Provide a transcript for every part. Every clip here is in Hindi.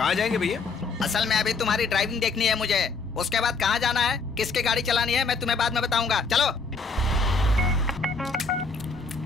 कहाँ जाएँगे भैया? असल में अभी तुम्हारी ड्राइविंग देखनी है मुझे। उसके बाद कहाँ जाना है? किसकी गाड़ी चलानी है मैं तुम्हें बाद में बताऊँगा। चलो।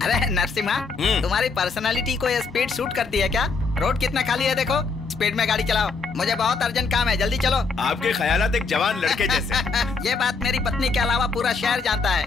अरे नरसिम्हा हम्म। तुम्हारी पर्सनालिटी को स्पीड सूट करती है क्या? रोड कितना खाली है देखो। स्पीड में गाड़ी चलाओ। मुझे बहुत अर्जेंट काम है जल्दी चलो। आपके ख्याल एक जवान लड़के जैसे। ये बात मेरी पत्नी के अलावा पूरा शहर जानता है।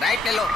राइट ले लो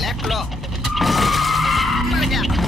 लेफ़्ट लो। मर गया।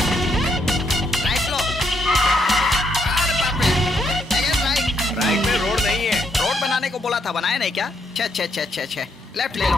बनाने को बोला था बनाया नहीं क्या? छह छह छह छह छह लेफ़्ट ले लो।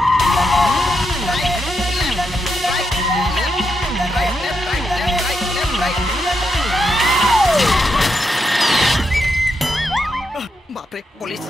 बाप रे पुलिस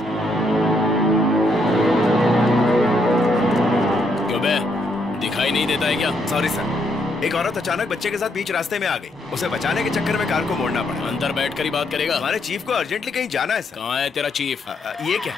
क्यों बे? दिखाई नहीं देता है क्या? सॉरी सर एक औरत अचानक बच्चे के साथ बीच रास्ते में आ गई। उसे बचाने के चक्कर में कार को मोड़ना पड़ा। अंदर बैठ कर ही बात करेगा। हमारे चीफ को अर्जेंटली कहीं जाना है सर। कहाँ है तेरा चीफ? अ, अ, ये क्या?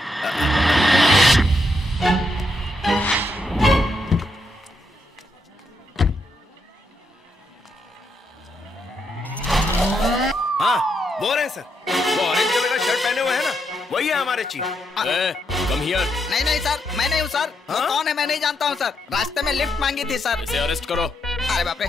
हाँ वो रहे सर। वो ऑरेंज कलर का शर्ट पहने हुए है ना? वही है हमारे चीफ। ए, कम हियर नहीं नहीं सर मैं नहीं हूँ सर। वो हाँ? कौन है मैं नहीं जानता हूँ सर। रास्ते में लिफ्ट मांगी थी सर। इसे अरेस्ट करो। अरे बाप रे।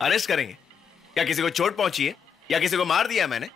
अरेस्ट करेंगे। क्या किसी को चोट पहुँची है? या किसी को मार दिया मैंने?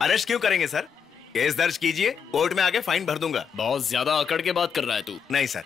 अरेस्ट क्यों करेंगे सर? केस दर्ज कीजिए कोर्ट में आके फाइन भर दूँगा। बहुत ज़्यादा अकड़ के बात कर रहा है तू। नहीं सर।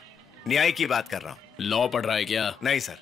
न्याय की बात कर रहा हूँ। लॉ पढ़ रहा है क्या? नहीं सर।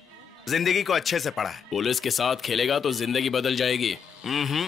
ज़िंदगी को अच्छे से पढ़ा है। पुलिस के साथ खेलेगा तो ज़िंदगी बदल जाएगी। हम्म।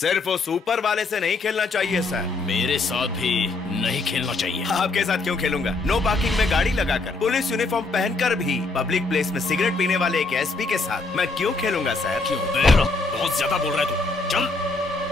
सिर्फ़ उस ऊपर वाले से नहीं खेलना चाहिए सर। मेरे साथ भी नहीं खेलना चाहिए। आपके साथ क्यों खेलूँगा? नो पार्किंग में गाड़ी लगाकर। पुलिस यूनिफॉर्म पहनकर भी पब्लिक प्लेस में सिगरेट पीने वाले एक एसपी के साथ मैं क्यों खेलूँगा सर? क्यों? बहुत ज़्यादा बोल रहे है तू। चल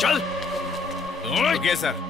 चल। Okay sir.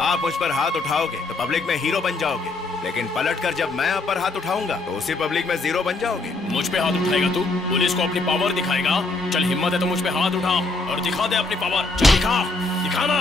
आप मुझ पर हाथ उठाओगे तो पब्लिक में हीरो बन जाओगे। लेकिन पलट कर जब मैं आप पर हाथ उठाऊँगा तो उसी पब्लिक में ज़ीरो बन जाओगे। मुझ पे हाथ उठाएगा तू? पुलिस को अपनी पावर दिखाएगा? चल, हिम्मत है तो मुझ पे हाथ उठा और दिखा दे अपनी पावर चल, दिखा। दिखाना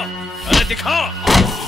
अरे, दिखा।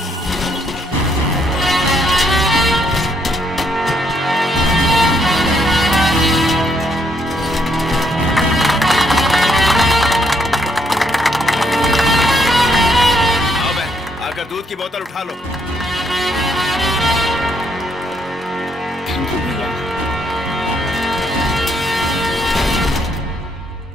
आकर दूध की बोतल उठा लो।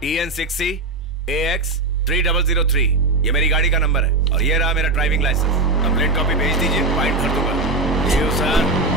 T N six C A X three double zero three ये मेरी गाड़ी का नंबर है और ये रहा मेरा ड्राइविंग लाइसेंस कंप्लेंट कॉपी भेज दीजिए फाइन भर दूँगा। सर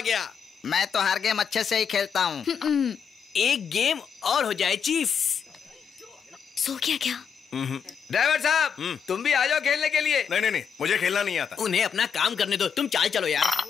आ गया। मैं तो हर गेम अच्छे से ही खेलता हूँ। एक गेम और हो जाए चीफ। सो क्या? क्या ड्राइवर साहब तुम भी आ जाओ खेलने के लिए। नहीं नहीं नहीं मुझे खेलना नहीं आता। उन्हें अपना काम करने दो तुम चाल चलो यार।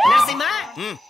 नरसिम्हा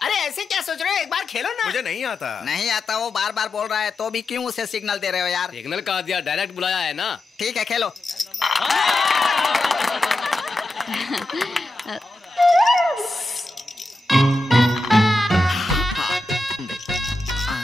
अरे ऐसे क्या सोच रहे हो? एक बार खेलो ना। मुझे नहीं आता। नहीं आता वो बार बार बोल रहा है तो भी क्यों उसे सिग्नल दे रहे हो यार? सिग्नल का दिया डायरेक्ट बुलाया है ना। ठीक है खेलो।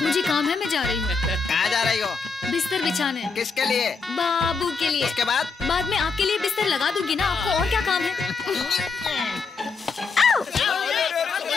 मुझे काम है मैं जा रही हूँ। कहाँ जा रही हो? बिस्तर बिछाने। किसके लिए? बाबू के लिए। उसके बाद? बाद में आपके लिए बिस्तर लगा दूँगी ना आपको और क्या काम है?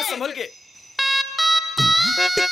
संभल के।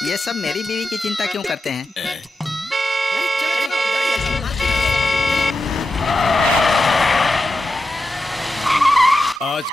ये सब मेरी बीवी की चिंता क्यों करते हैं?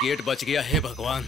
गेट बच गया है भगवान।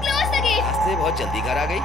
क्लोज द गेट रास्ते बहुत जल्दी घर आ गई।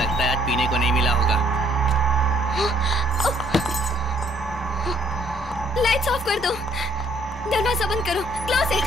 लगता है आज पीने को नहीं मिला होगा। लाइट्स ऑफ़ कर दो। दरवाज़ा बंद करो। क्लोज इट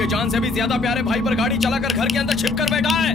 के जान से भी ज़्यादा प्यारे भाई पर गाड़ी चलाकर घर के अंदर छिप कर बैठा है।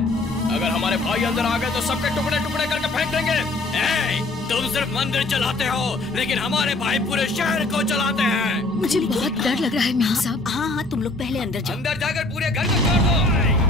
अगर हमारे भाई अंदर आ गए तो सबके टुकड़े टुकड़े करके फेंक देंगे। ए, तुम सिर्फ़ मंदिर चलाते हो लेकिन हमारे भाई पूरे शहर को चलाते हैं। मुझे बहुत डर लग रहा है साहब। हाँ हाँ तुम लोग पहले अंदर जाओ। अंदर जाकर पूरे घर को छोड़ दो।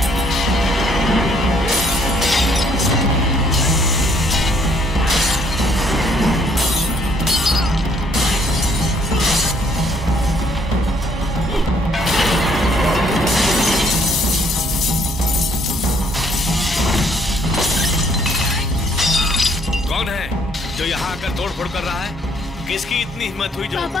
कौन है जो यहाँ आकर तोड़ फोड़ कर रहा है। किसकी इतनी हिम्मत हुई जो पापा।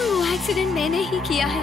वो एक्सीडेंट मैंने ही किया है।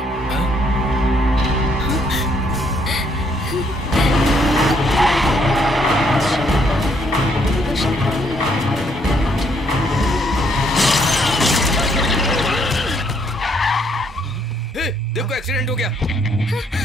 देखो एक्सीडेंट हो गया।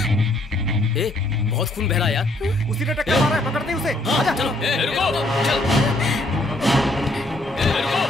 ए, बहुत खून बह रहा यार। उसी ने टक्कर मारा है पकड़ते उसे। हाँ, चलो ए, रुको चल। ए, रुको।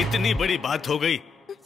इतनी बड़ी बात हो गई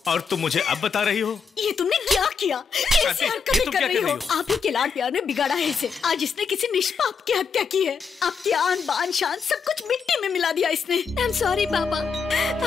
और तुम मुझे अब बता रही हो? ये तुमने क्या किया? कैसी हरकतें कर क्या रही कर हो रही हो? आप ही के लाड प्यार ने बिगाड़ा है इसे। आज इसने किसी निष्पाप की हत्या की है। आपकी आन बान शान सब कुछ मिट्टी में मिला दिया इसने। आई एम सॉरी पापा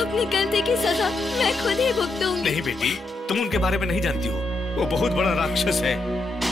अपनी गलती की सजा। मैं खुद ही भुगतूँगी। नहीं बेटी तुम उनके बारे में नहीं जानती हो। वो बहुत बड़ा राक्षस है।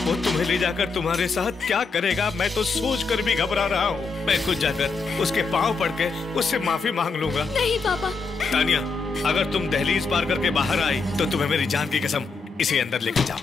वो तुम्हें ले जाकर तुम्हारे साथ क्या करेगा मैं तो सोच कर भी घबरा रहा हूँ। मैं खुद जाकर उसके पाँव पड़ के उससे माफ़ी मांग लूँगा। नहीं पापा। तानिया अगर तुम दहलीज पार करके बाहर आई तो तुम्हें मेरी जान की कसम इसे अंदर लेके जाओ।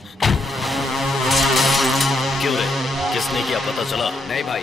क्यों रे? किसने किया पता चला? नहीं भाई।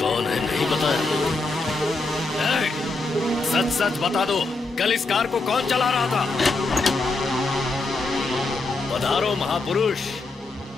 कौन है? नहीं बताया सच सच बता दो कल इस कार को कौन चला रहा था? पधारो महापुरुष।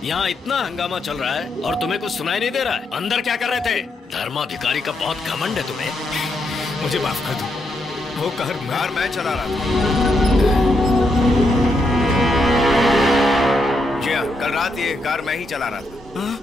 यहाँ इतना हंगामा चल रहा है और तुम्हें कुछ सुनाई नहीं दे रहा है। अंदर क्या कर रहे थे? धर्माधिकारी का बहुत घमंड है तुम्हें। मुझे माफ़ कर दो। वो कार मैं मैं चला रहा था। जी हाँ कल रात ये कार मैं ही चला रहा था।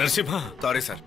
नरसिम्हा। Sorry sir.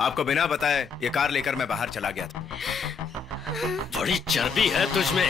आपको बिना बताए ये कार लेकर मैं बाहर चला गया था। बड़ी चर्बी है तुझमें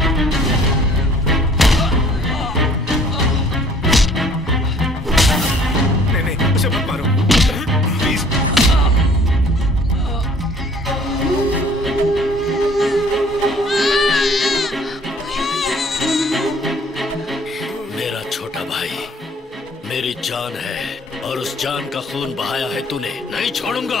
है तूने, नहीं छोड़ूँगा।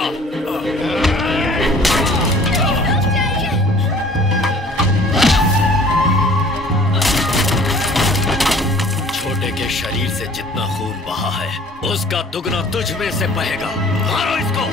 छोटे के शरीर से जितना खून बहा है, उसका दुगना तुझ में से बहेगा। मारो इसको।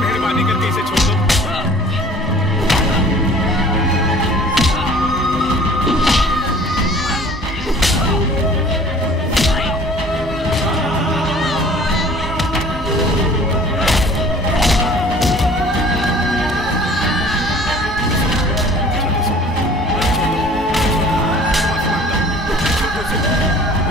मेहरबानी करके इसे छोड़ दो।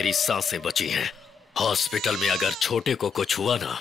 तेरी साँसें बची हैं। हॉस्पिटल में अगर छोटे को कुछ हुआ ना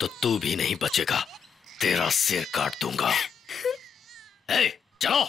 तो तू भी नहीं बचेगा। तेरा सिर काट दूँगा। ए, चलो।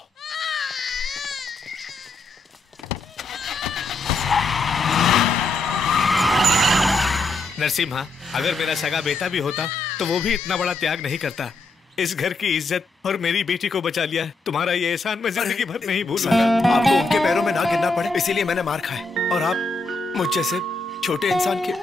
नरसिम्हा अगर मेरा सगा बेटा भी होता तो वो भी इतना बड़ा त्याग नहीं करता। इस घर की इज़्ज़त और मेरी बेटी को बचा लिया तुम्हारा ये एहसान मैं ज़िंदगी भर नहीं भूलूँगा। आपको उनके पैरों में ना गिरना पड़े इसीलिए मैंने मार खाया और आप? मुझ जैसे छोटे इंसान के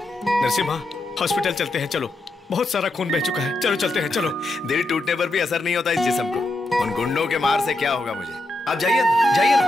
नरसिम्हा हॉस्पिटल चलते हैं चलो। बहुत सारा खून बह चुका है। चलो चलते हैं चलो। दिल टूटने पर भी असर नहीं होता इस जिस्म को। उन गुंडों के मार से क्या होगा मुझे? आप जाइए जाइए ना।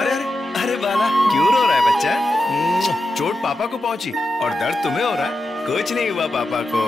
अरे अरे अरे बाला क्यों रो रहा है बच्चा? चोट पापा को पहुँची और दर्द तुम्हें हो रहा है। कुछ नहीं हुआ पापा को।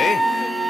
ए,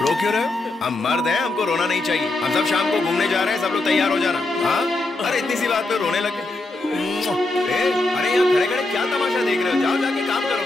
रो क्यों रहे हम मर्द हैं हमको रोना नहीं चाहिए। हम सब शाम को घूमने जा रहे हैं सब लोग तैयार हो जाना। हाँ? अरे इतनी सी बात पे रोने लगे अरे यहाँ खड़े खड़े क्या तमाशा देख रहे हो? जाओ जाके काम करो।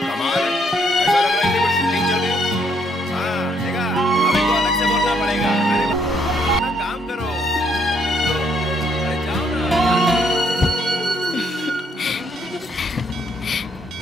कमाल है। ना काम करो।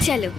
चलो।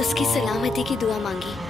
उसकी सलामती की दुआ मांगी।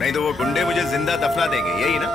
नहीं तो वो गुंडे मुझे ज़िंदा दफना देंगे यही ना?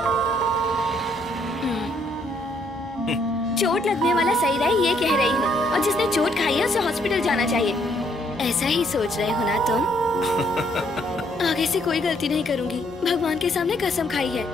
चोट लगने वाला सही रहे ये कह रही हूँ और जिसने चोट खाई है उसे हॉस्पिटल जाना चाहिए। ऐसा ही सोच रहे हो ना तुम? आगे से कोई गलती नहीं करूँगी। भगवान के सामने कसम खाई है।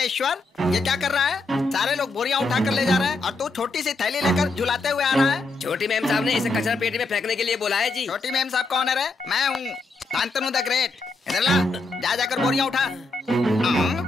अरे ईश्वर ये क्या कर रहा है? सारे लोग बोरियाँ उठा कर ले जा रहे हैं और तू छोटी सी थैली लेकर झुलाते हुए आ रहा है। छोटी मैम साहब ने इसे कचरा पेटी में फेंकने के लिए बोला है जी। छोटी मैम साहब कौन है रे? मैं हूँ शांतनु द ग्रेट। इधर ला जा जाकर बोरियाँ उठा। हम्म,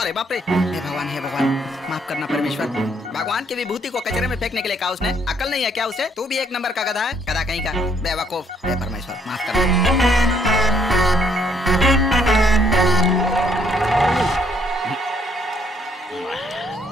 अरे बाप रे। हे भगवान हे भगवान माफ़ करना परमेश्वर। भगवान की विभूति को कचरे में फेंकने के लिए कहा उसने। अकल नहीं है क्या उसे? तू भी एक नंबर का गधा है। गधा कहीं का? बेवकूफ़। हे परमेश्वर माफ़ करना।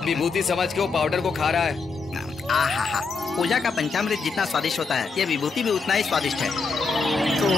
विभूति समझ के वो पाउडर को खा रहा है। आहा पूजा का पंचामृत जितना स्वादिष्ट होता है ये विभूति भी उतना ही स्वादिष्ट है। तो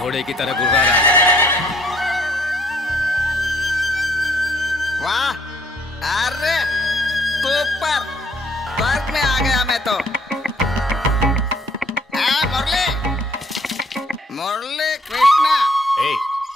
घोड़े की तरह गुर्रा रहा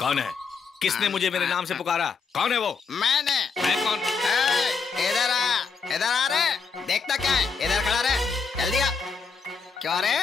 कौन है? किसने मुझे मेरे नाम से पुकारा? कौन है वो? मैंने। मैं कौन? इधर आ इधर आ रे। देखता क्या है? इधर खड़ा रहे। जल्दी आ। क्यों रे?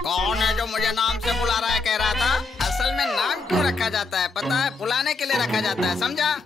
कौन है जो मुझे नाम से बुला रहा है कह रहा था? असल में नाम क्यों रखा जाता है? पता है बुलाने के लिए रखा जाता है समझा?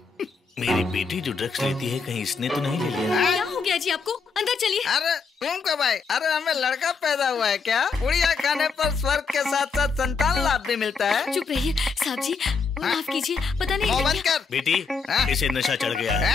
मेरी बेटी जो ड्रग्स लेती है कहीं इसने तो नहीं ले लिया? क्या हो गया जी आपको? अंदर चलिए। अरे तुम को भाई अरे हमें लड़का पैदा हुआ है क्या? पुड़िया खाने पर स्वर्ग के साथ साथ संतान लाभ भी मिलता है। चुप रहिए साहब जी माफ़ कीजिए पता नहीं बंद कर। बेटी हाँ? इसे नशा चढ़ गया है।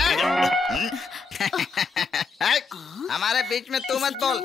हमारे बीच में तू मत बोल।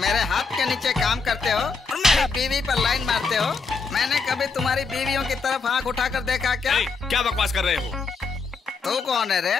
मेरे हाथ के नीचे काम करते हो और मेरी बीवी पर लाइन मारते हो। मैंने कभी तुम्हारी बीवियों की तरफ़ आँख उठाकर देखा क्या? ए, क्या बकवास कर रहे हो? तू कौन है रे?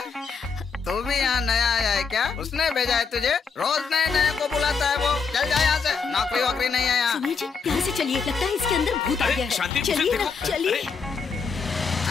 तू भी यहाँ नया आया है क्या? उसने भेजा है तुझे? रोज नए नए को बुलाता है वो। चल जाए यहाँ से। नौकरी वोकरी नहीं है यहाँ। यहाँ से चलिए। लगता है इसके अंदर भूत आ गया शांति, है चलिए। चलिए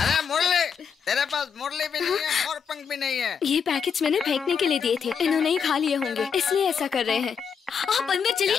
अरे मुरली तेरे पास मुरली भी नहीं है और पंख भी नहीं है। ये पैकेट्स मैंने फेंकने के लिए दिए थे इन्होंने ही खा लिए होंगे इसलिए ऐसा कर रहे हैं। आप अंदर चलिए।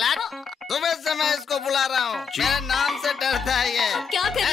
सुबह से मैं इसको बुला रहा हूँ। मेरे नाम से डरता है ये। क्या कर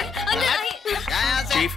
चीफ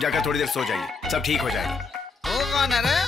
जाकर थोड़ी देर सो जाइए सब ठीक हो जाएगा। तू कौन है रे?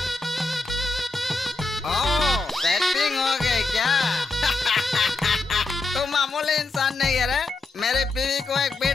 सेटिंग हो गई क्या? तू मामूली इंसान नहीं है रे। मेरे बीवी को एक बेटा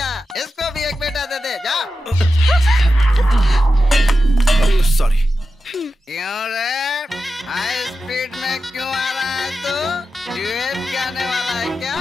दिया। इसको भी एक बेटा दे दे जा। सॉरी क्यों रे? हाई स्पीड में क्यों आ रहा है तू? ड्यूएट गाने वाला है क्या?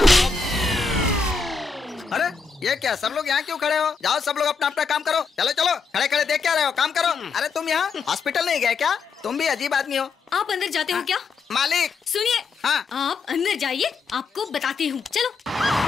अरे ये क्या सब लोग यहाँ क्यों खड़े हो? जाओ सब लोग अपना अपना काम करो। चलो चलो खड़े खड़े देख क्या रहे हो? काम करो। अरे तुम यहाँ हॉस्पिटल नहीं गए क्या? तुम भी अजीब आदमी हो। आप अंदर जाते हो। क्या? मालिक! सुनिए हाँ। आप अंदर जाइए आपको बताती हूँ। चलो।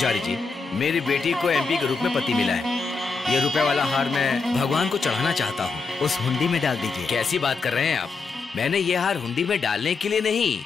पुजारी जी मेरी बेटी को एमपी के रूप में पति मिला है। ये रुपए वाला हार मैं भगवान को चढ़ाना चाहता हूँ। उस हुंडी में डाल दीजिए। कैसी बात कर रहे हैं आप? मैंने ये हार हुंडी में डालने के लिए नहीं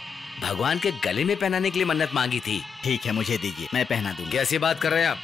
भगवान के गले में पहनाने के लिए मन्नत मांगी थी। ठीक है मुझे दीजिए मैं पहना दूँगा। कैसी बात कर रहे हैं आप?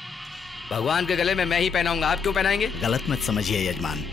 भगवान के गले में मैं ही पहनाऊँगा आप क्यों पहनाएँगे? गलत मत समझिए यजमान।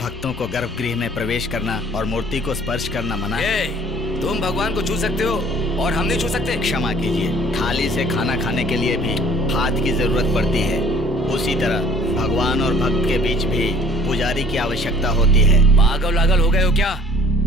भक्तों को गर्भगृह में प्रवेश करना और मूर्ति को स्पर्श करना मना है। ए, तुम भगवान को छू सकते हो और हम नहीं छू सकते। क्षमा कीजिए थाली से खाना खाने के लिए भी। हाथ की ज़रूरत पड़ती है। उसी तरह भगवान और भक्त के बीच भी पुजारी की आवश्यकता होती है। पागल लागल हो गए हो क्या?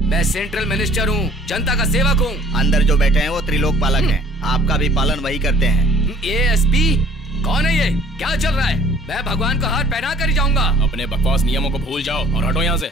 मैं सेंट्रल मिनिस्टर हूँ जनता का सेवक हूँ। अंदर जो बैठे हैं वो त्रिलोक पालक हैं। आपका भी पालन वही करते हैं। एएसपी कौन है ये? क्या चल रहा है? मैं भगवान को हाथ पहना कर ही जाऊँगा। अपने बकवास नियमों को भूल जाओ और हटो यहाँ से।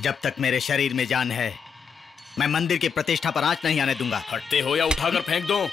जब तक मेरे शरीर में जान है मैं मंदिर की प्रतिष्ठा पर आँच नहीं आने दूँगा। हटते हो या उठाकर फेंक दो?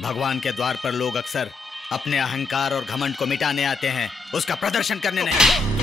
भगवान के द्वार पर लोग अक्सर अपने अहंकार और घमंड को मिटाने आते हैं। उसका प्रदर्शन करने नहीं।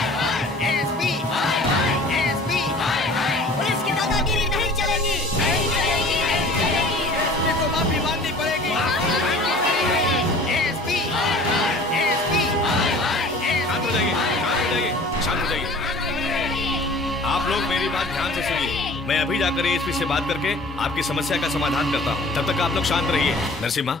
एएसपी से बात करके आपकी समस्या का समाधान करता हूँ। तब तक आप लोग शांत रहिए Narasimha.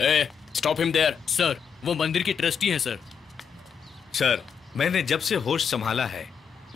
Hey stop him there sir वो मंदिर की ट्रस्टी हैं सर सर मैंने जब से होश संभाला है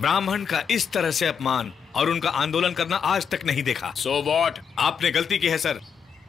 ब्राह्मण का इस तरह से अपमान और उनका आंदोलन करना आज तक नहीं देखा। सो so वॉट आपने गलती की है सर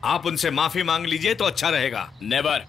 आप उनसे माफ़ी मांग लीजिए तो अच्छा रहेगा। नेवर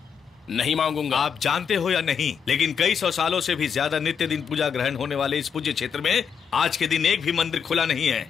नहीं मांगूँगा। आप जानते हो या नहीं लेकिन कई सौ सालों से भी ज़्यादा नित्य दिन पूजा ग्रहण होने वाले इस पूज्य क्षेत्र में आज के दिन एक भी मंदिर खुला नहीं है।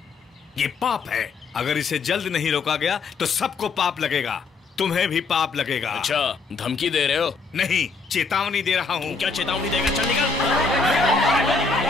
ये पाप है। अगर इसे जल्द नहीं रोका गया तो सबको पाप लगेगा। तुम्हें भी पाप लगेगा। अच्छा धमकी दे रहे हो? नहीं चेतावनी दे रहा हूँ। क्या चेतावनी देगा? चल निकल।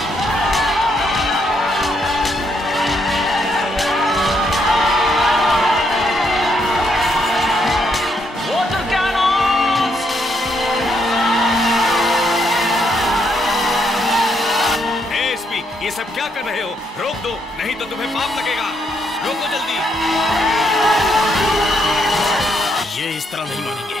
ये इस तरह नहीं मानेंगे।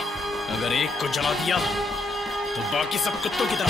अगर एक को जला दिया तो बाकी सब कुत्तों की तरह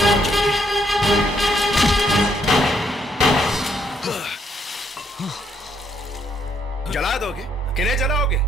जला दोगे? किन्हें जलाओगे?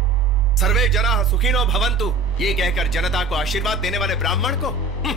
सर्वे जना सुखीनो भवंतु ये कहकर जनता को आशीर्वाद देने वाले ब्राह्मण को? हम्म,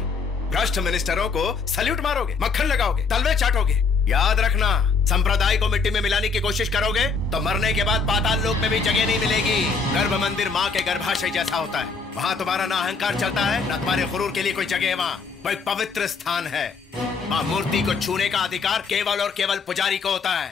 भ्रष्ट मिनिस्टरों को सल्यूट मारोगे मक्खन लगाओगे तलवे चाटोगे। याद रखना संप्रदाय को मिट्टी में मिलाने की कोशिश करोगे तो मरने के बाद पाताल लोक में भी जगह नहीं मिलेगी। गर्भ मंदिर माँ के गर्भाशय जैसा होता है। वहाँ तुम्हारा ना अहंकार चलता है न तुम्हारे गुरूर के लिए कोई जगह है वहाँ। कोई पवित्र स्थान है। वहाँ मूर्ति को छूने का अधिकार केवल और केवल पुजारी को होता है।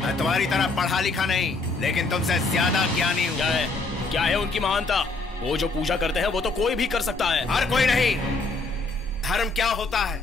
मैं तुम्हारी तरह पढ़ा लिखा नहीं लेकिन तुमसे ज़्यादा ज्ञानी हूँ। क्या है? क्या है उनकी महानता? वो जो पूजा करते हैं वो तो कोई भी कर सकता है। हर कोई नहीं। धर्म क्या होता है?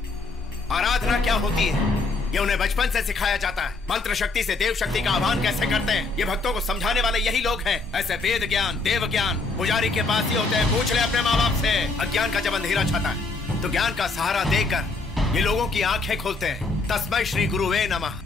आराधना क्या होती है? ये उन्हें बचपन से सिखाया जाता है। मंत्र शक्ति से देव शक्ति का आह्वान कैसे करते हैं? ये भक्तों को समझाने वाले यही लोग हैं। ऐसे वेद ज्ञान, देव ज्ञान, पुजारी के पास ही होते हैं। पूछ ले अपने माँ बाप से। अज्ञान का जब अंधेरा छाता है तो ज्ञान का सहारा देकर ये लोगों की आँखें खोलते हैं। तस्मय श्री गुरु वे नमः।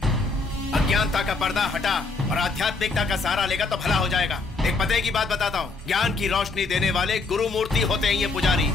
अज्ञानता का पर्दा हटा और आध्यात्मिकता का सहारा लेगा तो भला हो जाएगा। एक पते की बात बताता हूँ। ज्ञान की रोशनी देने वाले गुरु मूर्ति होते हैं ये पुजारी।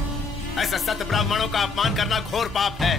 ऐसा सत ब्राह्मणों का अपमान करना घोर पाप है।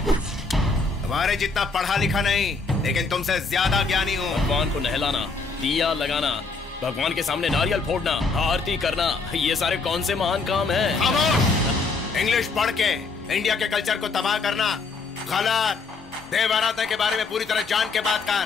तुम्हारे जितना पढ़ा लिखा नहीं लेकिन तुमसे ज़्यादा ज्ञानी हूँ। भगवान को नहलाना दिया लगाना भगवान के सामने नारियल फोड़ना आरती करना ये सारे कौन से महान काम है? इंग्लिश पढ़ के इंडिया के कल्चर को तबाह करना गलत देव आराधना के बारे में पूरी तरह जान के बात कर।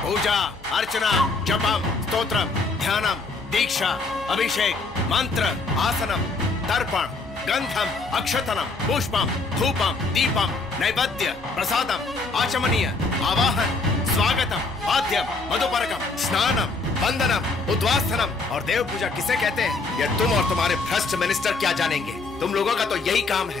पूजा अर्चना जपम स्तोत्रम ध्यानम दीक्षा अभिषेक मंत्र आसनम तर्पण गंधम अक्षतनम, पुष्पम, धूपम, दीपम, नैवेद्य, प्रसादम, आचमनीय, आवाहन, स्वागतम पाद्यम मधुपरकम, स्नानम वंदनम उद्वासनम। और देव पूजा किसे कहते हैं? ये तुम और तुम्हारे भ्रष्ट मिनिस्टर क्या जानेंगे? तुम लोगों का तो यही काम है,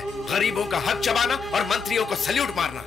गरीबों का हक चबाना और मंत्रियों को सल्यूट मारना।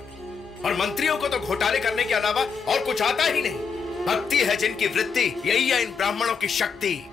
और मंत्रियों को तो घोटाले करने के अलावा और कुछ आता ही नहीं। भक्ति है जिनकी वृत्ति, यही है इन ब्राह्मणों की शक्ति।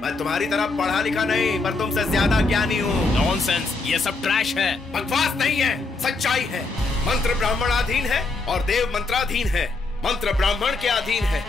मैं तुम्हारी तरह पढ़ा लिखा नहीं पर तुमसे ज़्यादा ज्ञानी हूँ। नॉनसेंस ये सब ट्रैश है। बकवास नहीं है सच्चाई है। मंत्र ब्राह्मणाधीन है और देव मंत्राधीन है। मंत्र ब्राह्मण के अधीन है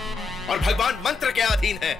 और भगवान मंत्र के अधीन है।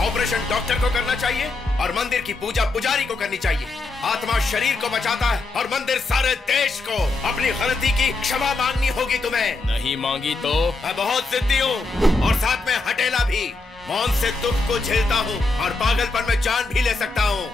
ऑपरेशन डॉक्टर को करना चाहिए और मंदिर की पूजा पुजारी को करनी चाहिए। आत्मा शरीर को बचाता है और मंदिर सारे देश को अपनी गलती की क्षमा मांगनी होगी तुम्हें। नहीं मांगी तो? मैं बहुत जिद्दी हूँ और साथ में हटेला भी। मौन से दुख को झेलता हूँ और पागलपन में जान भी ले सकता हूँ।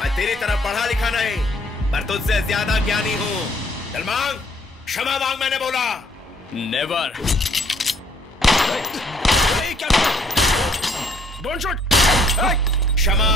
मैं तेरी तरह पढ़ा लिखा नहीं पर तुझसे ज़्यादा ज्ञानी हूँ। चल मांग क्षमा मांग मैंने बोला। नेवर डोंट शूट क्षमा।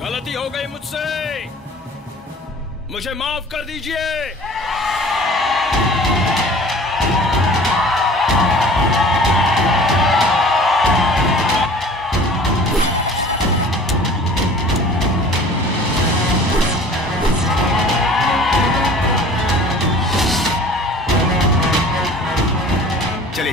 गलती हो गई मुझसे। मुझे माफ़ कर दीजिए।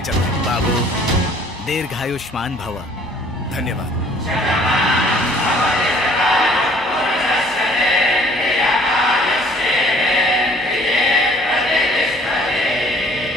चलते बाबू दीर्घायुष्मान भव। धन्यवाद।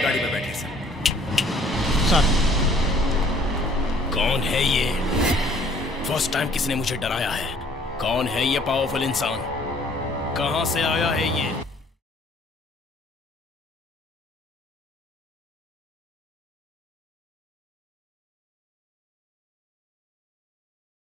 गाड़ी में बैठे सर। कौन है ये? फ़र्स्ट टाइम किसने मुझे डराया है। कौन है ये पावरफुल इंसान? कहाँ से आया है ये?